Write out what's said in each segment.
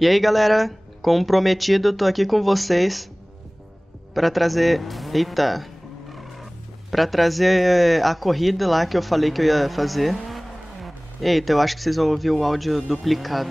E aí galera, como prometido, tô aqui com vocês para trazer. Eita! Para trazer a corrida lá que eu falei que eu ia fazer. Eita, eu acho que vocês vão ouvir o áudio duplicado.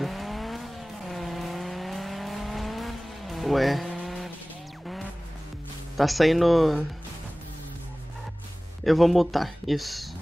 Ué. Tá saindo. Eu vou mutar, isso.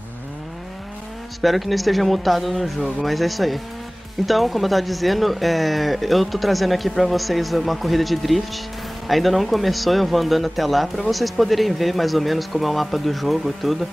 Espero que não esteja mutado no jogo, mas é isso aí. Então, como eu tava dizendo, é, eu tô trazendo aqui pra vocês uma corrida de drift. Ainda não começou, eu vou andando até lá pra vocês poderem ver mais ou menos como é o mapa do jogo e tudo.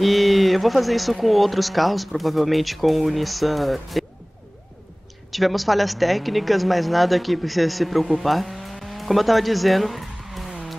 E eu vou fazer isso com outros carros, provavelmente com o Nissan. Tivemos falhas técnicas, mas nada que precisa se preocupar. Como eu tava dizendo,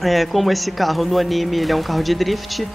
é, como esse carro no anime ele é um carro de drift,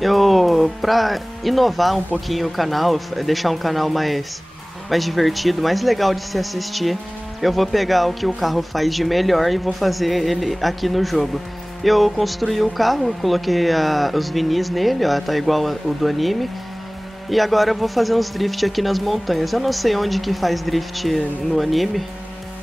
eu pra inovar um pouquinho o canal, deixar um canal mais mais divertido, mais legal de se assistir, eu vou pegar o que o carro faz de melhor e vou fazer ele aqui no jogo. Eu construí o carro, coloquei a, os vinis nele, ó, tá igual o do anime. E agora eu vou fazer uns drift aqui nas montanhas. Eu não sei onde que faz drift no anime,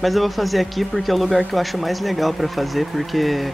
mas eu vou fazer aqui porque é o lugar que eu acho mais legal para fazer, porque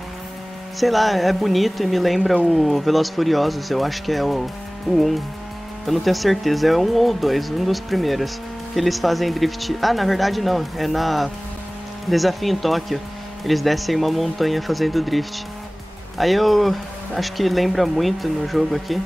sei lá, é bonito e me lembra o Velozes Furiosos, eu acho que é o, o 1. Eu não tenho certeza, é um ou 2, um dos primeiros que eles fazem drift. Ah, na verdade não, é na Desafio em Tóquio. Eles descem uma montanha fazendo drift. Aí eu acho que lembra muito no jogo aqui,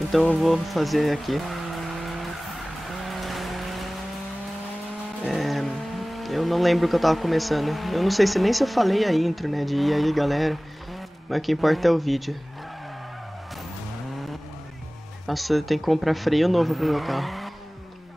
então eu vou fazer aqui. É, eu não lembro o que eu tava começando. Eu não sei se nem se eu falei a intro, né, de e aí galera. Mas o que importa é o vídeo. Nossa, eu tenho que comprar freio novo pro meu carro.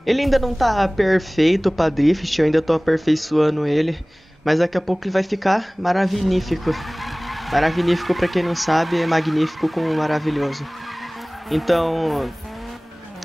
Ele ainda não tá perfeito pra drift, eu ainda tô aperfeiçoando ele. Mas daqui a pouco ele vai ficar maravilífico. Maravilífico pra quem não sabe, é magnífico como maravilhoso. Então,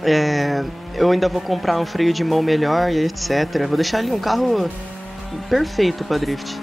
é, eu ainda vou comprar um freio de mão melhor e etc. Vou deixar ali um carro perfeito pra drift.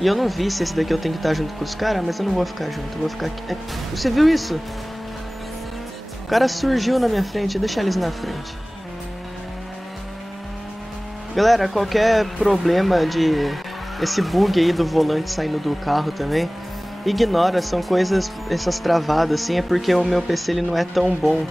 E eu não vi se esse daqui eu tenho que estar junto com os caras, mas eu não vou ficar junto, eu vou ficar aqui. É, você viu isso? O cara surgiu na minha frente, deixa eles na frente. Galera, qualquer problema de esse bug aí do volante saindo do carro também, ignora, são coisas, essas travadas assim, é porque o meu PC ele não é tão bom,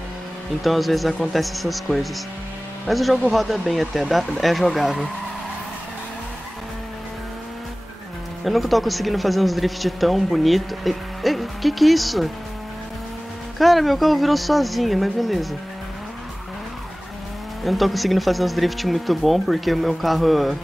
então às vezes acontece essas coisas. Mas o jogo roda bem até, dá, é jogável. Eu nunca tô conseguindo fazer uns drift tão bonito. Ei, que que é isso? Cara, meu carro virou sozinho, mas beleza. Eu não tô conseguindo fazer uns drift muito bom porque o meu carro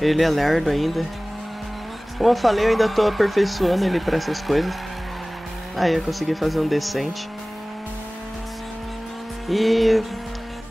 ele é lerdo ainda. Como eu falei, eu ainda tô aperfeiçoando ele para essas coisas. Aí eu consegui fazer um decente. E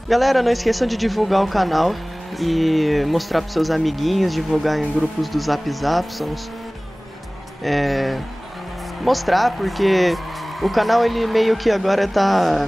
galera, não esqueçam de divulgar o canal e mostrar para seus amiguinhos, divulgar em grupos do Zap Zapsons. É, mostrar porque o canal ele meio que agora tá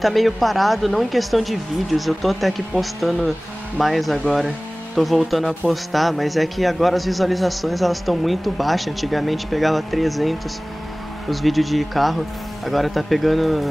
tá meio parado, não em questão de vídeos, eu tô até que postando mais agora. Tô voltando a postar, mas é que agora as visualizações elas estão muito baixas. Antigamente pegava 300 os vídeos de carro, agora tá pegando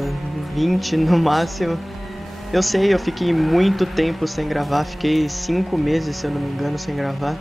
20 no máximo. Eu sei, eu fiquei muito tempo sem gravar, fiquei 5 meses, se eu não me engano, sem gravar.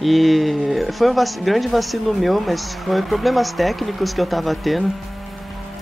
E foi um vac grande vacilo meu, mas foi problemas técnicos que eu tava tendo.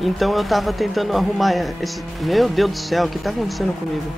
Então eu tava tentando arrumar esse. Meu Deus do céu, o que tá acontecendo comigo?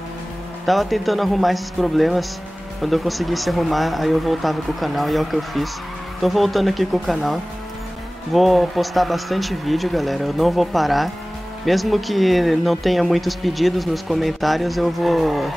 Tava tentando arrumar esses problemas. Quando eu conseguisse arrumar, aí eu voltava com o canal e é o que eu fiz. Tô voltando aqui com o canal. Vou postar bastante vídeo, galera. Eu não vou parar. Mesmo que não tenha muitos pedidos nos comentários, eu vou.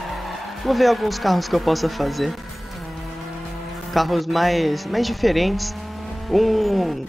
Vou ver alguns carros que eu possa fazer. Carros mais, mais diferentes. Um.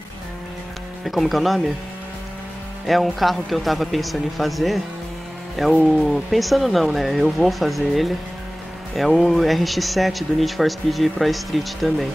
Como que é o nome? é um carro que eu tava pensando em fazer. É o. Pensando não, né? Eu vou fazer ele. É o RX7 do Need for Speed Pro Street também.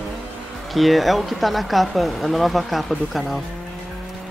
Que é, é o que tá na capa, na nova capa do canal.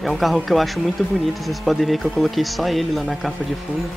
É um carro que eu acho muito bonito, vocês podem ver que eu coloquei só ele lá na capa de fundo.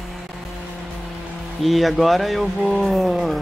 E agora eu vou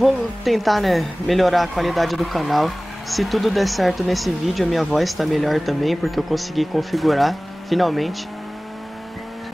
vou tentar, né, melhorar a qualidade do canal. Se tudo der certo nesse vídeo, a minha voz está melhor também, porque eu consegui configurar, finalmente.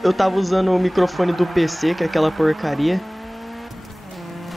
Eu tava usando o microfone do PC, que é aquela porcaria.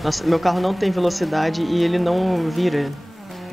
Nossa, meu carro não tem velocidade e ele não vira.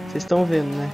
Vocês estão vendo, né?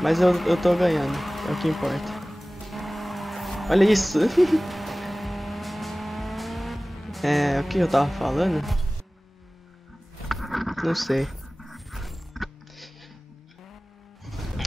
Mas eu, eu tô ganhando, é o que importa. Olha isso! é, o que eu tava falando? Não sei.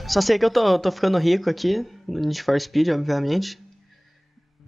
Só sei que eu tô, tô ficando rico aqui, no Need for Speed, obviamente.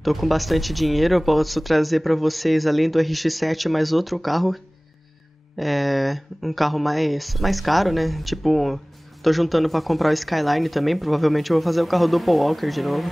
Tô com bastante dinheiro, eu posso trazer para vocês, além do RX-7, mais outro carro. É, um carro mais, mais caro, né? Tipo, tô juntando para comprar o Skyline também, provavelmente eu vou fazer o carro do Paul Walker de novo.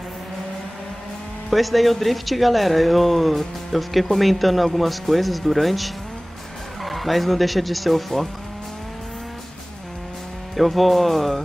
Foi esse daí o Drift, galera. Eu, eu fiquei comentando algumas coisas durante, mas não deixa de ser o foco. Eu vou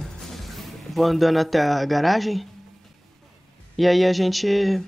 vou andando até a garagem. E aí a gente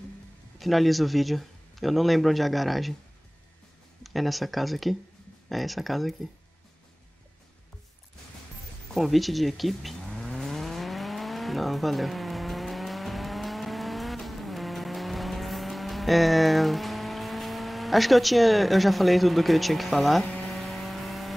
finaliza o vídeo. Eu não lembro onde é a garagem. É nessa casa aqui? É essa casa aqui. Convite de equipe? Não, valeu. É... Acho que eu tinha. Eu já falei tudo o que eu tinha que falar.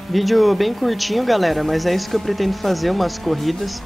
Vídeo bem curtinho, galera, mas é isso que eu pretendo fazer, umas corridas.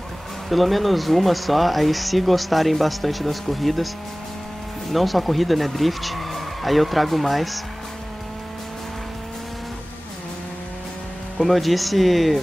Pelo menos uma só, aí se gostarem bastante das corridas. Não só corrida, né, drift. Aí eu trago mais. Como eu disse,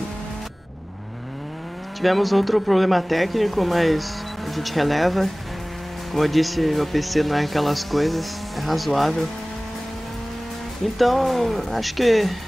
tivemos outro problema técnico, mas a gente releva. Como eu disse, meu PC não é aquelas coisas, é razoável. Então, acho que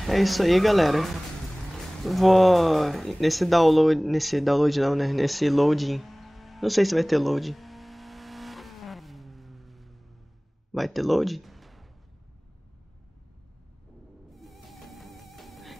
é isso aí, galera. Vou nesse download, nesse download não, né? Nesse loading. Não sei se vai ter load. Vai ter load?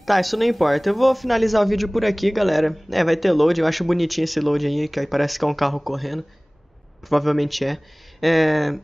Tá, isso não importa. Eu vou finalizar o vídeo por aqui, galera. É, vai ter load. Eu acho bonitinho esse load aí, que aí parece que é um carro correndo. Provavelmente é. É...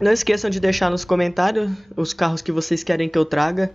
Não esqueçam de deixar nos comentários os carros que vocês querem que eu traga.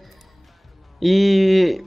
E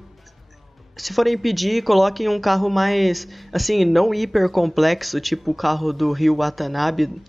se forem pedir, coloquem um carro mais, assim, não hiper complexo, tipo o carro do Rio Watanabe.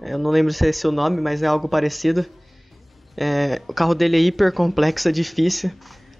Eu não lembro se é esse o nome, mas é algo parecido. É, o carro dele é hiper complexo, é difícil.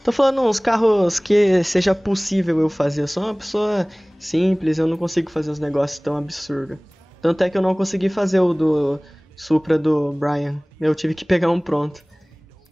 Tô falando uns carros que seja possível eu fazer. Eu sou uma pessoa simples, eu não consigo fazer os negócios tão absurdos. Tanto é que eu não consegui fazer o do Supra do Brian. Eu tive que pegar um pronto.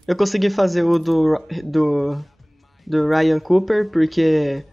Eu consegui fazer o do, do, do Ryan Cooper, porque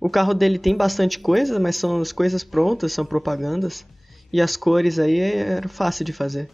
o carro dele tem bastante coisa, mas são as coisas prontas, são propagandas. E as cores aí era fácil de fazer.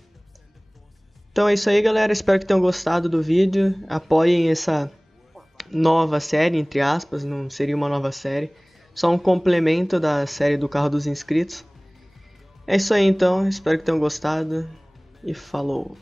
Então é isso aí, galera. Espero que tenham gostado do vídeo. Apoiem essa nova série, entre aspas. Não seria uma nova série. Só um complemento da série do Carro dos Inscritos. É isso aí então, espero que tenham gostado e falou!